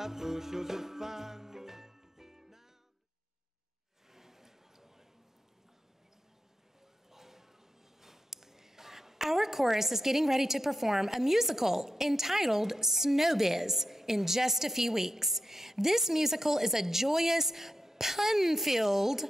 Our chorus is getting ready to perform a musical entitled Snowbiz in just a few weeks. This musical is a joyous, pun filled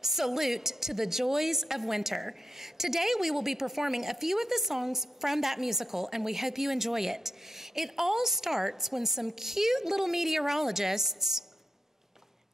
salute to the joys of winter. Today we will be performing a few of the songs from that musical, and we hope you enjoy it. It all starts when some cute little meteorologists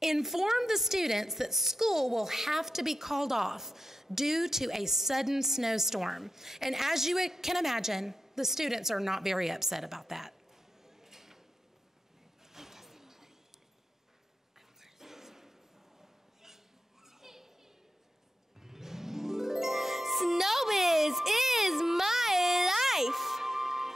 inform the students that school will have to be called off due to a sudden snowstorm. And as you can imagine, the students are not very upset about that.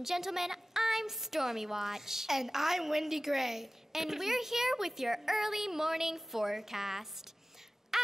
And gentlemen. I'm Stormy Watch. And I'm Wendy Gray. And we're here with your early morning forecast.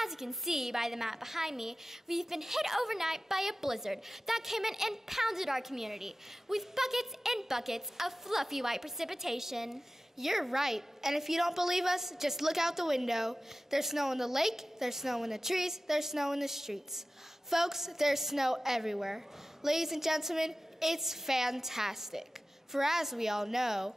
As you can see by the map behind me, we've been hit overnight by a blizzard that came in and pounded our community with buckets and buckets of fluffy white precipitation. You're right. And if you don't believe us, just look out the window. There's snow in the lake, there's snow in the trees, there's snow in the streets. Folks, there's snow everywhere. Ladies and gentlemen, it's fantastic. For as we all know,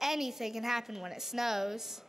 anything can happen when it snows.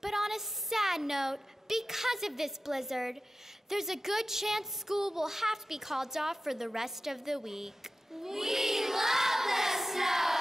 But on a sad note, because of this blizzard, there's a good chance school will have to be called off for the rest of the week. We love the snow!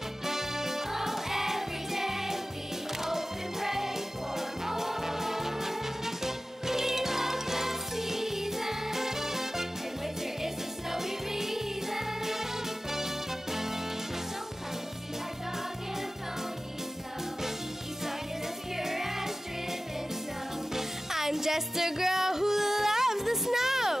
Just a girl who loves the snow.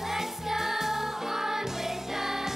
Let's go on with the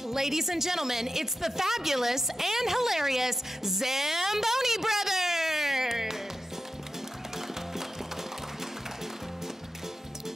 snow. Ladies and gentlemen, it's the fabulous and hilarious Zamboni Brothers.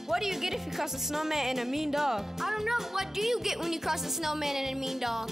What do you get if you cross a snowman and a mean dog? I don't know. What do you get when you cross a snowman and a mean dog?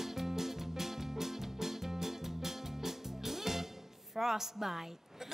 Frostbite.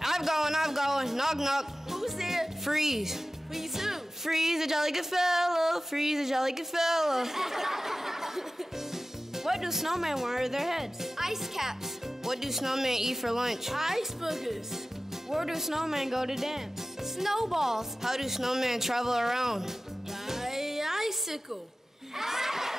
I'm going, I'm going. Knock, knock. Who's there? Freeze. Please who? Freeze a jolly good fellow. Freeze a jolly good fellow. what do snowmen wear on their heads? Ice caps. What do snowmen eat for lunch? Ice boogers. Where do snowmen go to dance? Snowballs. How do snowmen travel around? By icicle.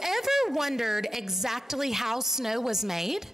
ever wondered exactly how snow was made?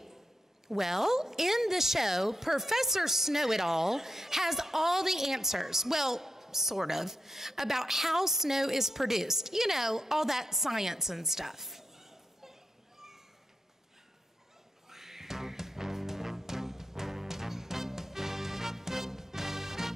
Well, in the show, Professor Snow It All has all the answers. Well, sort of, about how snow is produced. You know, all that science and stuff.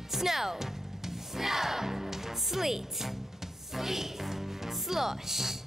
Snow. Snow. Sleet. Sleet. Slush.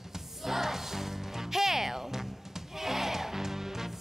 Slush. Hail. Hail.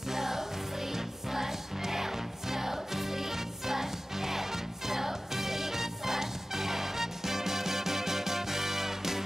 Snow, sleet, slush, hail. Snow, sleet, slush, hail. Snow, sleet, slush, hail.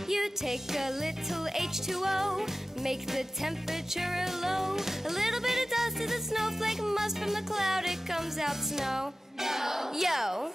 You take a little H2O, make the temperature low. A little bit of dust is a snowflake, must from the cloud it comes out snow. No. Yo,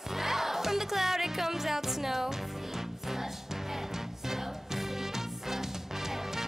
from the cloud it comes out snow.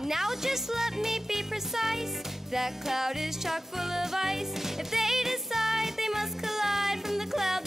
Now just let me be precise. That cloud is chock full of ice. If they decide they must collide, from the cloud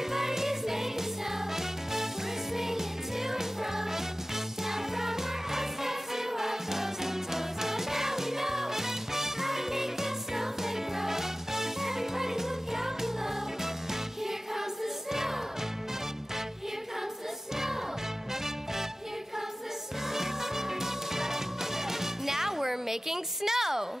making snow.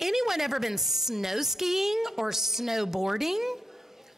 Anyone ever been snow skiing or snowboarding?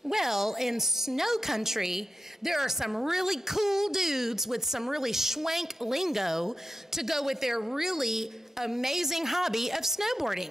Well, in snow country, there are some really cool dudes with some really schwank lingo to go with their really amazing hobby of snowboarding.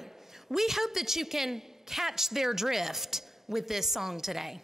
We hope that you can catch their drift with this song today.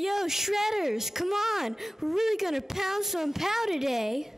Yo, Shredders, come on. We're really gonna pound some pow today.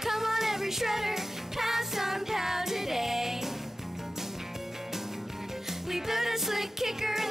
Come on, every shredder, kicker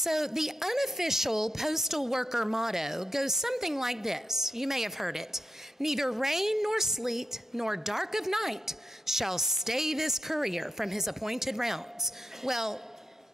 So, the unofficial postal worker motto goes something like this. You may have heard it Neither rain nor sleet nor dark of night shall stay this courier from his appointed rounds. Well,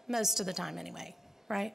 most of the time, anyway, right?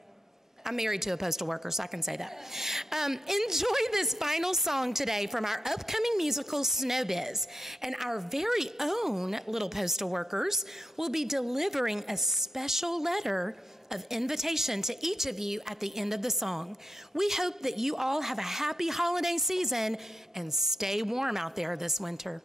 I'm married to a postal worker, so I can say that. Um, enjoy this final song today from our upcoming musical Snowbiz, And our very own little postal workers will be delivering a special letter of invitation to each of you at the end of the song. We hope that you all have a happy holiday season and stay warm out there this winter.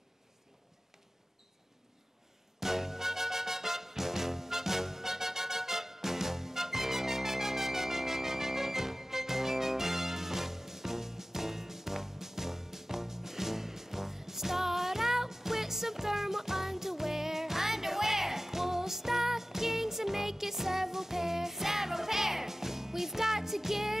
several pair. Several pair. We've got to get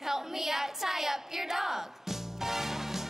Help me out, tie up your dog.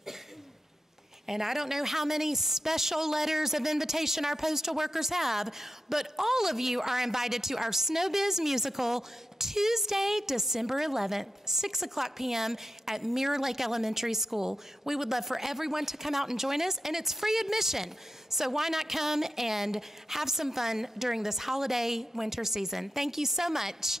And I don't know how many special letters of invitation our postal workers have, but all of you are invited to our Snowbiz musical Tuesday, December 11th, 6 o'clock p.m. at Mirror Lake Elementary School. We would love for everyone to come out and join us, and it's free admission. So why not come and have some fun during this holiday winter season? Thank you so much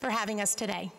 for having us today.